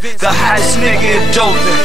The hottest nigga in Dothan.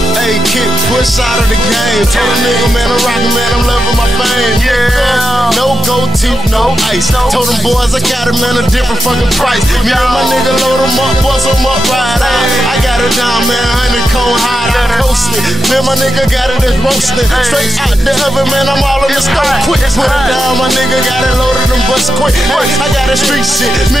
Hey, kick, push out of the game. Tell a nigga, man, I'm rockin', man, I'm loving my fame. Yeah. No gold teeth, no ice. Told them boys I got it, man, a different fucking price. Me and my nigga load them up, bust them up, ride out. I got it down, man, honeycomb hide, I coasted. Man, my nigga got it, it's roasting. Straight out the oven, man, I'm all in the stove. Quick, put it down, my nigga got it loaded and bust quick. I got that street shit, me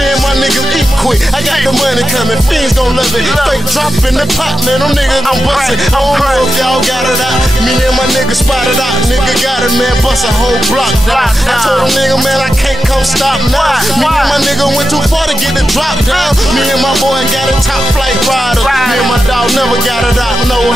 and my niggas quick. I got the money coming, fiends gon' love it. Fake drop in the pot, man, them niggas gon' bust it. I don't know if y'all got it out. Me and my niggas spotted out, nigga got it, man, bust a whole block down. I told them nigga, man, I can't come stop now. Me and my nigga went too far to get the drop down. Me and my boy got a top flight rider. Me and my dog never got it out, no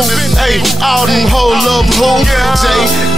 Hey, all them whole love who? J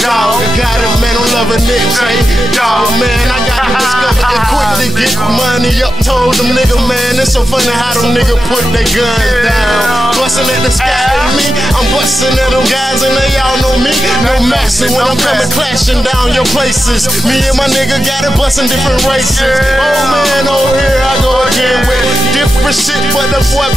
Dogg, got it, man, I'm loving it. J Dogg, man, I got to discover it quickly. Get money up, told them nigga, man, it's so funny how them nigga put their guns down. Bustin' at the sky at me, I'm bustin' at them guys and they all know me. No maxin' when I'm coming clashing down your places. Me and my nigga got it bustin' different races. Oh man, over here I go again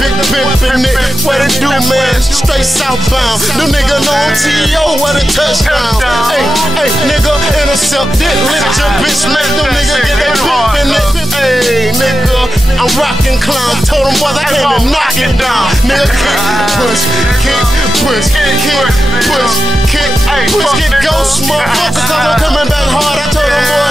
big pimpin' it. What it do, man? Straight southbound. New nigga know I'm T.O. what a touchdown. Hey, hey, nigga, intercept it. Let your bitch make them nigga get that pimpin' it. Hey, nigga, I'm rockin' clown. Told them boys I came to knock it down. Nigga, kick, push,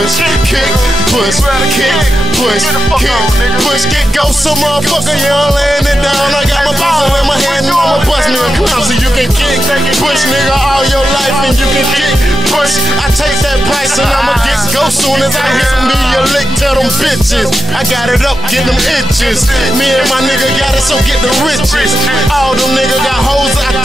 push, kick, push, kick, push, kick, push, get ghost, so motherfucker. Don't laying it down. I got my pistol in my hand and I'ma bust me a clown so you can kick, push, nigga, all your life and you can kick, push. I take that price and I'ma get ghost soon as I hit me a lick. Tell them bitches, I got it up, get them itches. Me and my nigga got it, so get the riches. All them niggas got hoes, I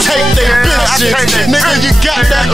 take their bitches. Nigga, you got that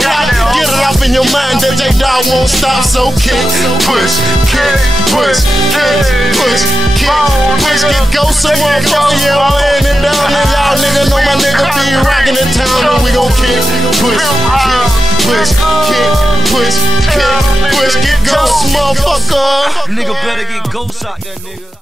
in your mind that they dog won't stop, so kick, push, kick, push, kick, push, kick, push, get go. So I'm from the land and down there, y'all nigga know my nigga be rocking in town, and we gon' kick, push, kick, push, kick, push, kick, push, get ghost, motherfucker. Nigga better get ghosts out there, nigga.